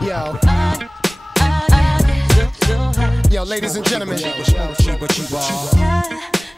Yo. Yo, ladies and gentlemen.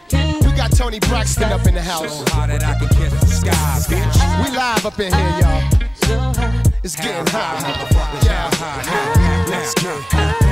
We got Toni Braxton up in the house. We live up in here, y'all. It's getting hot. Yeah. Let's get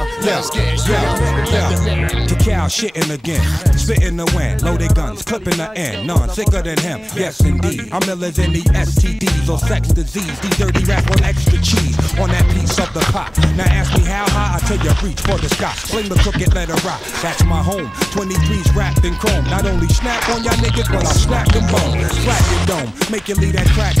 yeah, yeah, yeah. Cacao shitting again, spitting the wind, loaded guns, clipping the end, none sicker than him. Yes, indeed, I'm ill as any STDs or sex disease. These dirty rap on extra cheese. On that piece of the pop. Now ask me how high, I tell you reach for the sky. Fling the crooked, let it rock. That's my home. 23's wrapped in chrome. Not only snap on y'all niggas, but I'll snap them bones. Flat your dome, make you leave that crack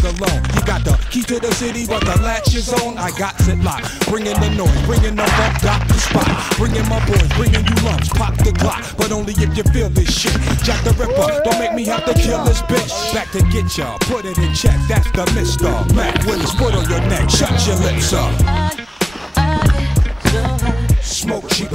alone. You got the key to the city, but the latch is on. I got it locked. Bringing the noise, bringing the funk, got the spot. Bringing my boys, bringing you lunch, pop the Glock, but only if you feel this shit. Jack the Ripper, don't make me have to kill this bitch. Back to get ya, put it in check. That's the Mister Mac Willis. Put on your neck, shut your lips up.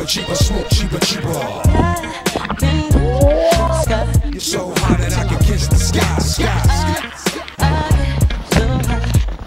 Cheaper, smoke cheaper, cheaper. You're so hot that I can kiss the sky, sky.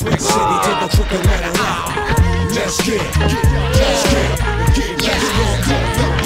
Brick City to the crooked letter out. Let's get, let's get, get,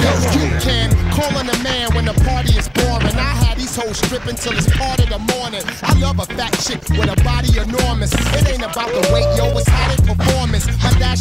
let's get, You can call on a man when the party is boring. I had these hoes stripping till it's part of the morning. I love a fat chick with a body enormous. It ain't about the weight, yo, it's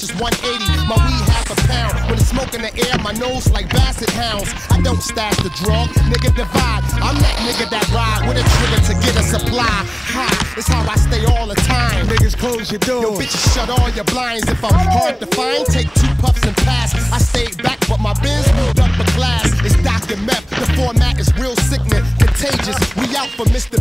is 180, my weed half a pound. When it's smoke in the air, my nose like basset hounds. I don't stash the drug, nigga divide. I'm that nigga that ride with a trigger to get a supply. Ha, it's how I stay all the time. Niggas close your door. Yo, bitches, shut all your blinds. If I'm hard to find, take two puffs and pass. I stayed back, but my bins moved up a class. It's Dr. Meth. The format is real sickening, contagious. We out for Mr.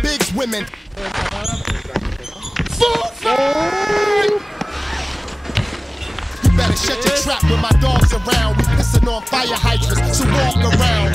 Big's women. Full You shut your trap when my dogs around. We pissing on fire hydrants, so walk around.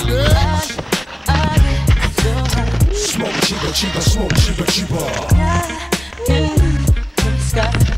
Smoke cheaper, cheaper, smoke cheaper, cheaper.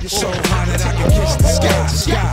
You're so hot that I can kiss the sky, sky.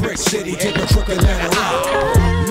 Brick City, take the crooked letter out.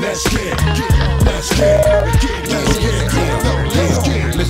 Let's get, get, let's get,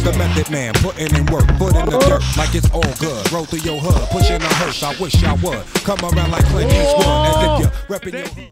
Mr. Method Man, putting in work, foot in the dirt like it's all good. Roll through your hood, pushing a hearse. I wish I would come around like Clint Eastwood, as if you're repping your.